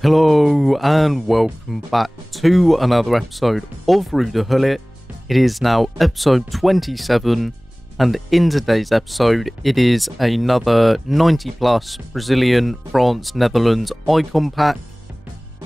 Hello and welcome back to another episode of Ruud to Gullit. It is now episode 27 and in today's episode it is another 90 plus Brazilian, France, Netherlands icon pack,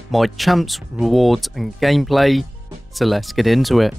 my champs, rewards and gameplay, so let's get into it.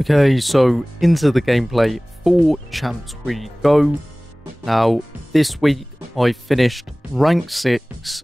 Okay, so into the gameplay for champs we go. Now this week I finished rank 6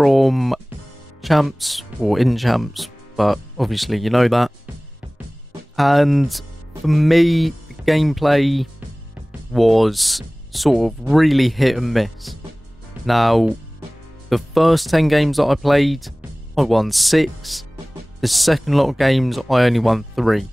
from champs or in champs, but obviously you know that. And for me, the gameplay was sort of really hit and miss. Now, the first 10 games that I played, I won 6. The second lot of games, I only won 3.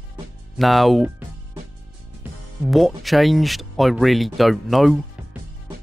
Now, what changed, I really don't know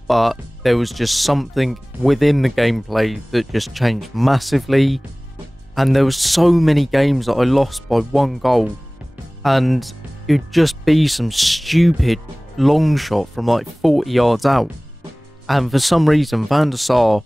but there was just something within the gameplay that just changed massively. And there was so many games that I lost by one goal. And it would just be some stupid long shot from like 40 yards out. And for some reason, Van der Sar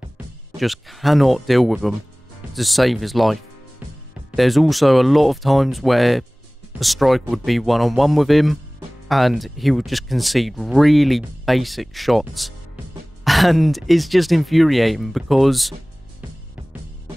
just cannot deal with them to save his life. There's also a lot of times where a striker would be one on one with him and he would just concede really basic shots and it's just infuriating because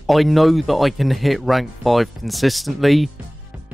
I know that I can hit rank 5 consistently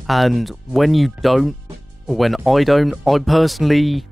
and when you don't or when I don't I personally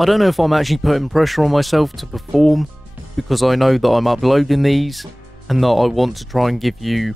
I don't know if I'm actually putting pressure on myself to perform because I know that I'm uploading these and that I want to try and give you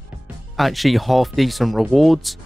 actually half decent rewards.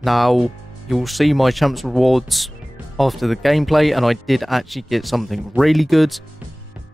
Now you'll see my champs rewards after the gameplay and I did actually get something really good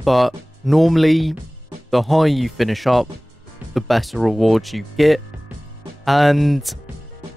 but normally the higher you finish up, the better rewards you get. And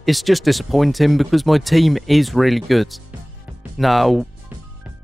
it's just disappointing because my team is really good. Now,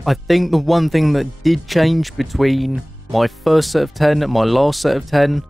I think the one thing that did change between my first set of 10 and my last set of 10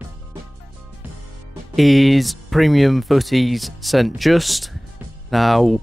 is Premium Futties Sent Just. Now,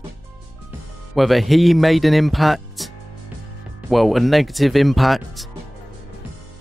whether he made an impact, well, a negative impact,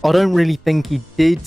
I don't really think he did.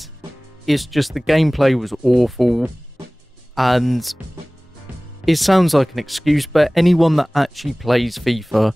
It's just the gameplay was awful. And it sounds like an excuse, but anyone that actually plays FIFA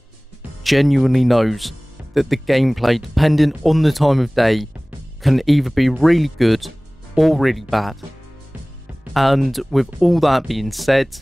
genuinely knows that the gameplay, depending on the time of day, can either be really good or really bad. And with all that being said,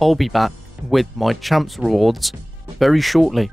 I'll be back with my champs rewards very shortly.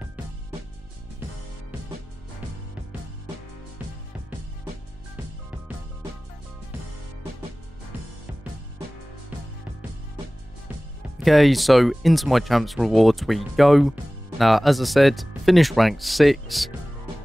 Okay, so into my champs rewards we go. Now, as I said, finished rank 6.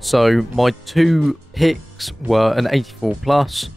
So my two picks were an 84 plus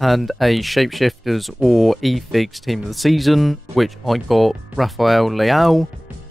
and a Shapeshifters or eFigs team of the season, which I got Rafael Leão,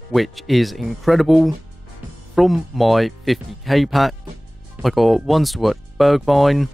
which is incredible. From my 50k pack, I got one Stuart Bergwijn,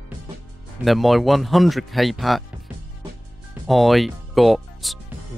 And then my 100k pack, I got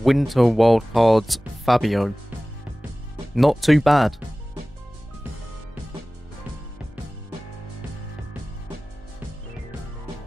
Winter Wildcards Fabio. Not too bad.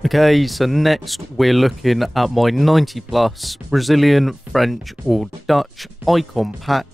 Okay, so next we're looking at my 90 plus Brazilian, French, or Dutch icon pack.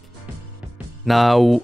Now,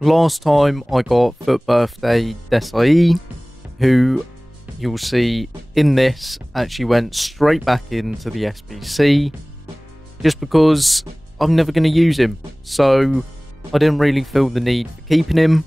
last time I got FUT Birthday Desailly, who you'll see in this actually went straight back into the SBC just because I'm never going to use him. So I didn't really feel the need for keeping him.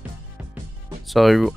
So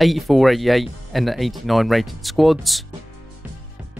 84, 88, and 89 rated squads.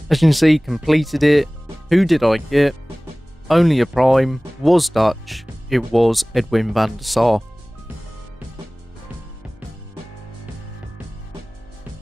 As you can see, completed it. Who did I get? Only a prime, was Dutch. It was Edwin van der Sar.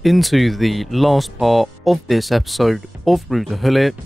Into the last part of this episode of Ruud to Gullit.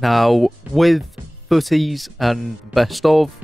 Now, with futties and best of,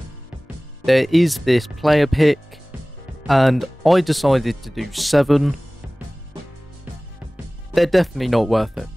there is this player pick, and I decided to do seven. They're definitely not worth it.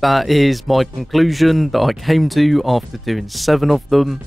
That is my conclusion that I came to after doing seven of them.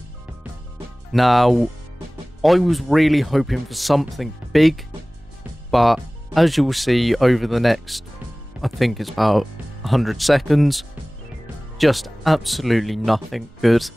Now, I was really hoping for something big, but as you'll see over the next, I think it's about 100 seconds, just absolutely nothing good.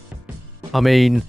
I mean,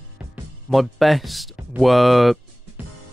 my best were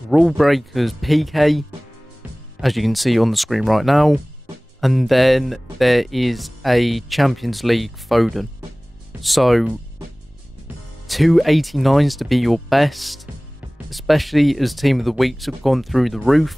Rule Breakers PK, as you can see on the screen right now, and then there is a Champions League Foden. So, 289s to be your best, especially as Team of the Weeks have gone through the roof.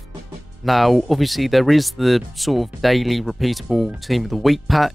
Now, obviously, there is the sort of daily repeatable Team of the Week pack,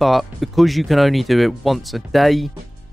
but because you can only do it once a day,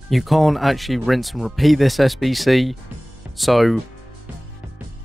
you can't actually rinse and repeat this SBC. So,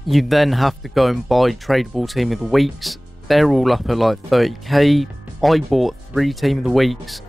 you then have to go and buy tradable Team of the Weeks. They're all up at like 30k. I bought three Team of the Weeks,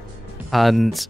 and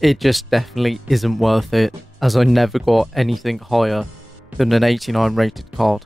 it just definitely isn't worth it, as I never got anything higher than an 89 rated card.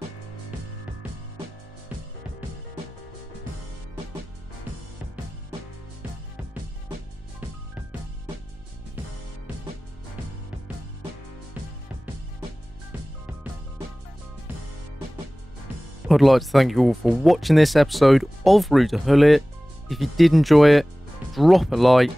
I'd like to thank you all for watching this episode of Ruud to Gullit. If you did enjoy it, drop a like,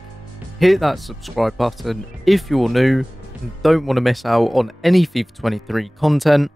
hit that subscribe button if you're new and don't want to miss out on any FIFA 23 content.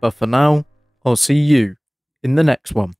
But for now, I'll see you in the next one.